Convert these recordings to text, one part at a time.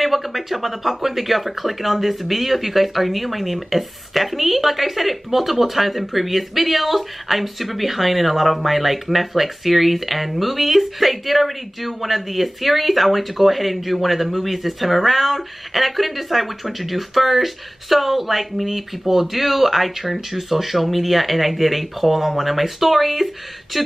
everybody welcome back to Mother popcorn. Thank you all for clicking on this video. If you guys are new my name is stephanie. Like i've said it multiple times in previous videos i'm super behind in a lot of my like netflix series and movies. I did already do one of the series. I wanted to go ahead and do one of the movies this time around and i couldn't decide which one to do first. So like many people do i turned to social media and i did a poll on one of my stories to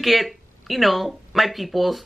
get you know my people's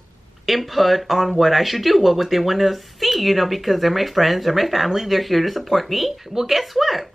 input on what I should do, what would they want to see, you know, because they're my friends, they're my family, they're here to support me. Well, guess what?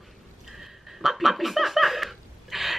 My people suck.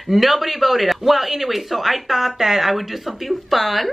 Nobody voted. Well, anyway, so I thought that I would do something fun.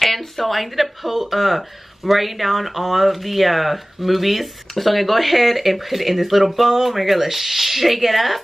And so I ended up uh, writing down all the uh, movies. So I'm gonna go ahead and put it in this little bowl. We're gonna shake it up.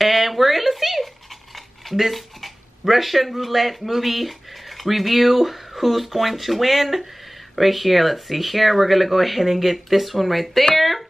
And we're gonna see this Russian roulette movie review who's going to win. Right here let's see here. We're gonna go ahead and get this one right there.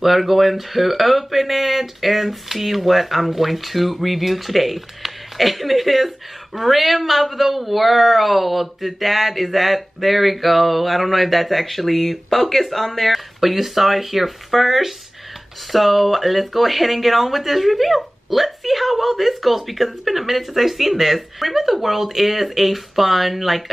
We're going to open it and see what I'm going to review today. And it is rim of the world. Did that is that there we go. I don't know if that's actually focused on there but you saw it here first. So let's go ahead and get on with this review let's see how well this goes because it's been a minute since I've seen this. Rim of the World is a fun, like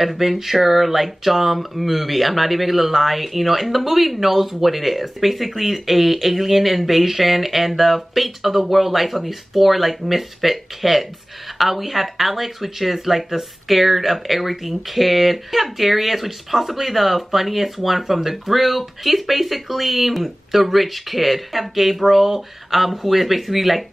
adventure, like dumb movie. I'm not even gonna lie, you know, and the movie knows what it is. Basically a alien invasion and the fate of the world lies on these four like misfit kids. Uh, we have Alex, which is like the scared of everything kid. We have Darius, which is possibly the funniest one from the group. He's basically the rich kid. We have Gabriel, um, who is basically like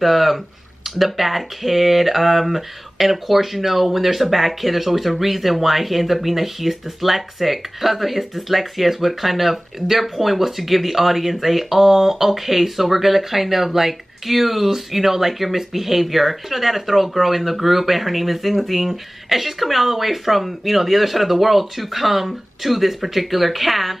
the the bad kid um and of course you know when there's a bad kid there's always a reason why he ends up being that he is dyslexic. Because of his dyslexia is what kind of their point was to give the audience a oh okay so we're gonna kind of like excuse you know like your misbehavior. You know they had to throw a girl in the group and her name is Zhen Zhen and she's coming all the way from you know the other side of the world to come to this particular camp.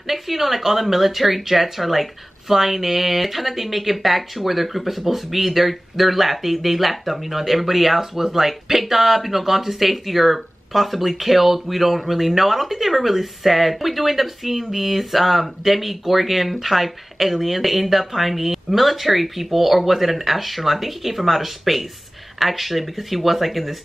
Next you know like all the military jets are like flying in. the time that they make it back to where their group is supposed to be, they're they're left. They they left them, you know, everybody else was like picked up, you know, gone to safety or possibly killed. We don't really know. I don't think they ever really said. We do end up seeing these um, Demogorgon type aliens. They end up finding military people or was it an astronaut? I think he came from outer space actually because he was like in this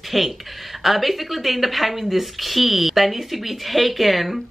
tank. Uh, basically they end up having this key that needs to be taken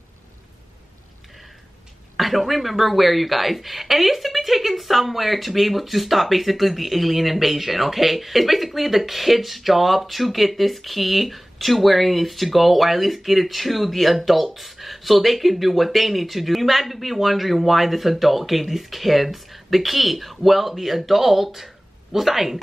I don't remember where you guys. And It needs to be taken somewhere to be able to stop basically the alien invasion, okay? It's basically the kid's job to get this key to where it needs to go or at least get it to the adults so they can do what they need to do. You might be wondering why this adult gave these kids the key. Well, the adult was dying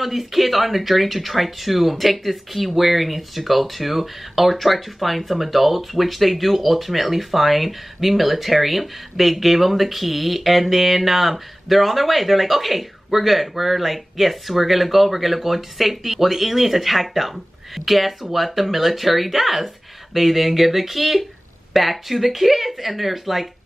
know these kids are on a journey to try to take this key where it needs to go to or try to find some adults which they do ultimately find the military. They gave them the key and then um, they're on their way. They're like okay we're good. We're like yes we're gonna go. We're gonna go into safety. Well the aliens attack them guess what the military does? They then give the key back to the kids and there's like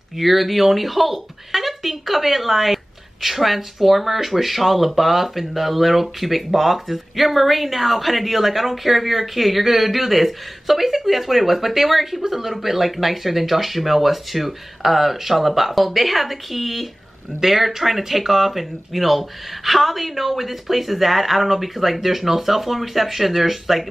you're the only hope. Kind of think of it like Transformers with Shia LaBeouf in the little cubic boxes. You're Marine now kind of deal. Like, I don't care if you're a kid. You're going to do this. So basically, that's what it was. But they were, he was a little bit like nicer than Josh Duhamel was to uh, Shia LaBeouf. So they have the key they're trying to take off and you know how they know where this place is at i don't know because like there's no cell phone reception there's like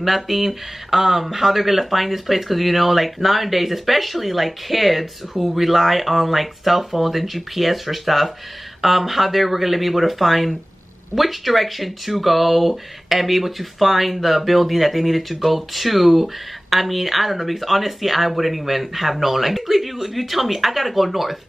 nothing um how they're gonna find this place because you know like nowadays especially like kids who rely on like cell phones and gps for stuff um, how they were to be able to find which direction to go and be able to find the building that they needed to go to. I mean, I don't know because honestly, I wouldn't even have known. Like, if you if you tell me I gotta go north,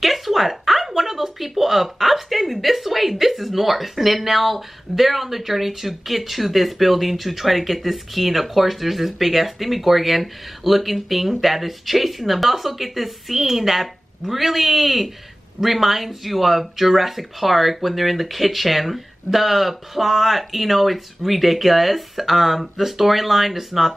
guess what? I'm one of those people of I'm standing this way, this is north. And then now they're on the journey to get to this building to try to get this key. And of course, there's this big ass Demogorgon looking thing that is chasing them. also get this scene that really reminds you of Jurassic Park when they're in the kitchen. The plot, you know, it's ridiculous. Um, the storyline is not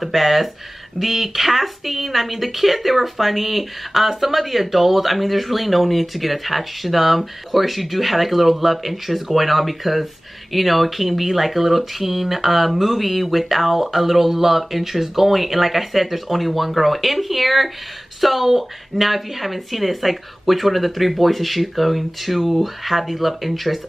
the best. The casting, I mean, the kids, they were funny. Uh, some of the adults, I mean, there's really no need to get attached to them. Of course, you do have like a little love interest going on because, you know, it can be like a little teen uh, movie without a little love interest going. And like I said, there's only one girl in here. So now if you haven't seen it, it's like which one of the three boys is she going to have the love interest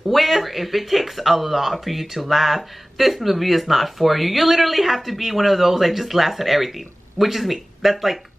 with? If it takes a lot for you to laugh, this movie is not for you. You literally have to be one of those that just laughs at everything, which is me. That's like,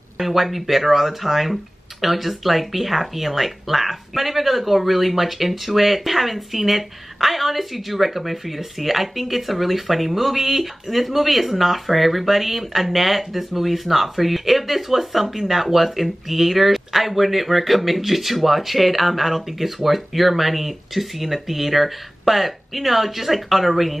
I mean, why be bitter all the time? you know just like be happy and like laugh i'm not even gonna go really much into it I haven't seen it i honestly do recommend for you to see it. I think it's a really funny movie. This movie is not for everybody. Annette this movie is not for you. If this was something that was in theaters i wouldn't recommend you to watch it. Um i don't think it's worth your money to see in the theater. But you know just like on a rainy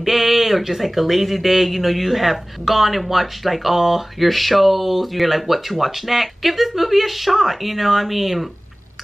day or just like a lazy day you know you have gone and watched like all your shows. You're like what to watch next? Give this movie a shot you know? I mean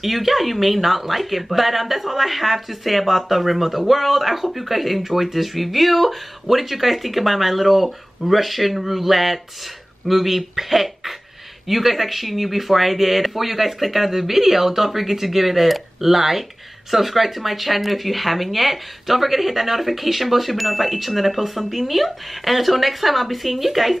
you yeah you may not like it but, but um that's all i have to say about the rim of the world i hope you guys enjoyed this review what did you guys think about my little russian roulette movie pick you guys actually knew before I did. Before you guys click out of the video, don't forget to give it a like. Subscribe to my channel if you haven't yet. Don't forget to hit that notification bell so you'll be notified each time that I post something new. And until next time, I'll be seeing you guys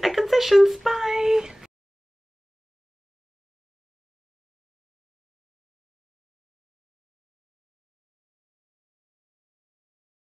at concessions. Bye.